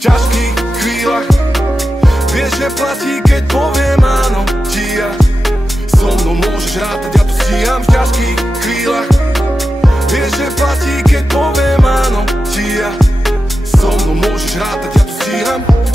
v ťažkých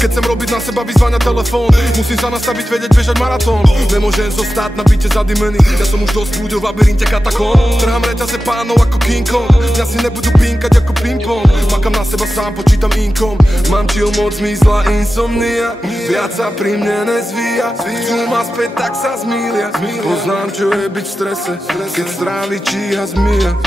keď chcem robiť na seba vyzvania telefón Musím sa nastaviť, vedieť, bežať maratón. Nemôžem zostať na byte zadimený Ja som už dosť ľudí v labyrinte katakón. Trhám reťaze pánov ako King Kong. Ja si nebudú pinkať ako ping-pong. Makám na seba sám, počítam inkom. Mám chill moc, zlá insomnia. Viac sa pri mne nezvíja. Chcú ma späť, tak sa zmília Poznám, čo je byť v strese. Keď strávi číha zmia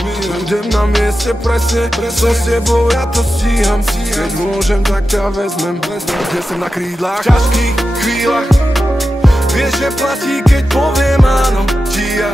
Budem na mieste presne. So s tebou ja to stíham. Keď môžem, tak ťa vezmem kde som na krídlach? V ťažkých chvíľach. Vieš, že platí, keď poviem áno ti ja.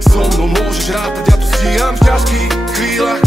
So mnou môžeš rátať, ja to stíham v ťažkých chvíľach.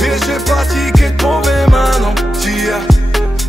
Vieš, že platí, keď poviem áno ti ja.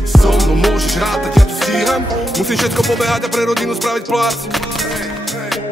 So mnou môžeš rátať, ja to stíham. Musím všetko pobehať a pre rodinu spraviť plac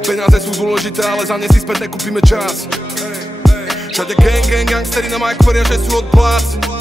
Peniaze sú dôležité, ale za ne si späť nekúpime čas. Všade gang, gang, gangstery na majku veria, že sú od plác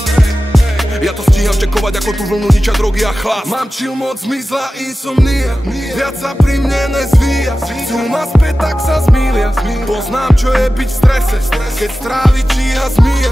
ja to stíham čekovať ako tú vlnu niča drogy a chlas Mám chill moc, zmizla insomnia. Viac sa pri mne nezvíja. Chcú ma späť, tak sa zmília Poznám, čo je byť v strese. Keď strávi číha zmija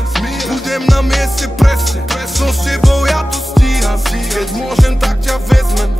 Budem na mieste presne. So s tebou ja to stíham. Keď môžem, tak ťa vezmem.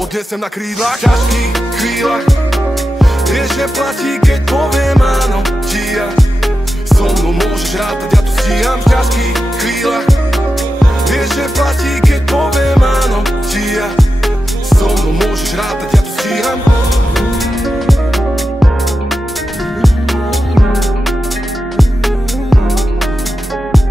Odnesem na krídlach. V ťažkých chvíľach Vieš, že platí, keď poviem áno. Ti ja So mnou môžeš rátať, ja to stíham